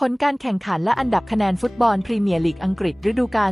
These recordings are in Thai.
ผลการแข่งขันและอันดับคะแนนฟุตบอลพรีเมียร์ลีกอังกฤษฤดูกาล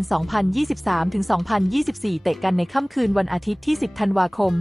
2023-2024 เตะกันในค่ำคืนวันอาทิตย์ที่ 10 ธันวาคม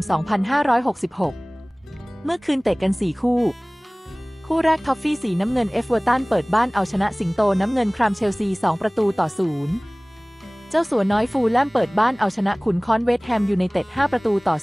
2566 เมื่อคืนเตะกัน 4 คู่ คู่แรกทอฟฟี่สีน้ำเงินเอฟเวอร์ตันเปิดบ้านเอาชนะสิงโตน้ำเงินครามเชลซี 2 ประตูต่อ 0 เจ้าสัวน้อยฟูลแลมเปิดบ้านเอาชนะขุนคอนเวสต์แฮมยูไนเต็ด 5 ประตูต่อ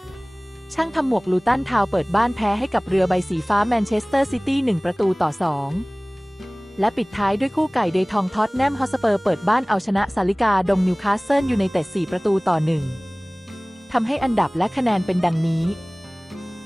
0 ช่างทำหมวกลูตันทาวเปิดบ้านแพ้ให้กับเรือใบสีฟ้าแมนเชสเตอร์ซิตี้ 1 ประตูต่อ 2 และปิดท้ายด้วยคู่ไก่เดยทองท็อตแนมฮอสเปอร์เปิดบ้านเอาชนะซาลิกาดงนิวคาสเซิลยูไนเต็ด4ประตูต่อ1ทำให้อันดับและคะแนนเป็นดังนี้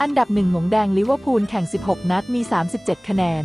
อันดับ1หงแดงลิเวอร์พูลแข่ง 16 นัดมี 37 คะแนน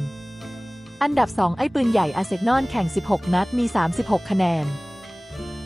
อันดับ 2 ไอ้ปืนใหญ่อาเซนอลแข่ง 16 นัดมี 36 คะแนน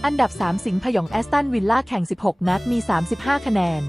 อันดับ 3 สิงห์พยองแอสตันวิลล่าแข่ง 16 นัดมี 35 คะแนน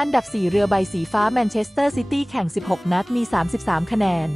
อันดับ 4 เรือใบสีฟ้าแมนเชสเตอร์ซิตี้แข่ง 16 นัดมี 33 คะแนน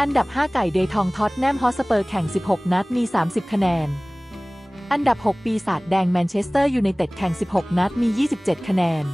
อันดับ 5 ไก่เดยทองท็อตแนมฮอสเปอร์แข่ง 16 นัดมี 30 คะแนน อันดับ 6 ปีศาจแดงแมนเชสเตอร์ยูไนเต็ดแข่ง 16 นัดมี 27 คะแนน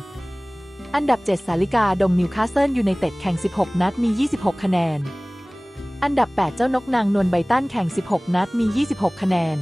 อันดับ 7 สาลิกาดงนิวคาสเซิลยูไนเต็ดแข่ง 16 นัดมี 26 คะแนน อันดับ 8 เจ้านกนางนวลไบตันแข่ง 16 นัดมี 26 คะแนน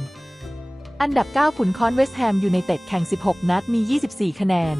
อันดับ 9 ขุนคอนเวสต์แฮมยูไนเต็ดแข่ง 16 นัดมี 24 คะแนน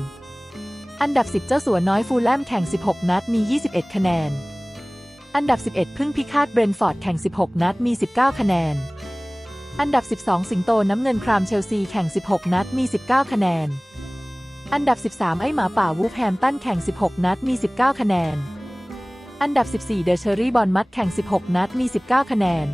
อันดับ 10 เจ้าสัวน้อยฟูลแลมแข่ง 16 นัดมี 21 คะแนน อันดับ 11 พึ่งพิฆาตเบรนฟอร์ดแข่ง 16 นัดมี 19 คะแนน อันดับ 12 สิงโตน้ำเงินครามเชลซีแข่ง 16 นัดมี 19 คะแนน อันดับ 13 ไอหมาป่าวูฟแฮมตันแข่ง 16 นัดมี 19 คะแนน อันดับ 14 เดอะเชอรี่บอลมัดแข่ง 16 นัดมี 19 คะแนน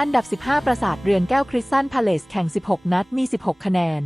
อันดับ 15 ประสาทเรือนแก้วคริสตันพาเลสแข่ง 16 นัดมี 16 คะแนน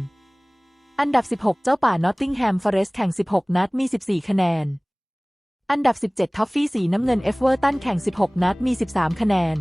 อันดับ 16 เจ้าป่านอตติงแฮมฟอเรสต์แข่ง 16 นัดมี 14 คะแนน อันดับ 17 ท็อฟฟี่สีน้ำเงินเอฟเวอร์ตันแข่ง 16 นัดมี 13 คะแนน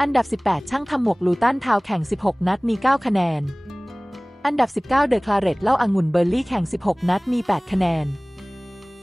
อันดับ 18 ช่างทำหมวกลูตันทาวแข่ง 16 นัดมี 9 คะแนน อันดับ 19 เดอะคลาเรตเล่าอางุ่นเบอร์ลี่แข่ง 16 นัดมี 8 คะแนน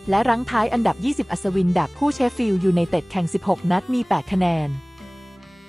และรั้งท้ายอันดับ 20 อัศวินดาบคู่เชฟฟิลด์ยูไนเต็ดแข่ง 16 นัดมี 8 คะแนน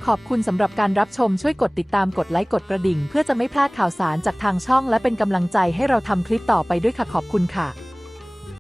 ขอบคุณสำหรับการรับชมช่วยกดติดตามกดไลค์กดกระดิ่ง เพื่อจะไม่พลาดข่าวสารจากทางช่อง และเป็นกำลังใจให้เราทำคลิปต่อไปด้วยค่ะขอบคุณค่ะ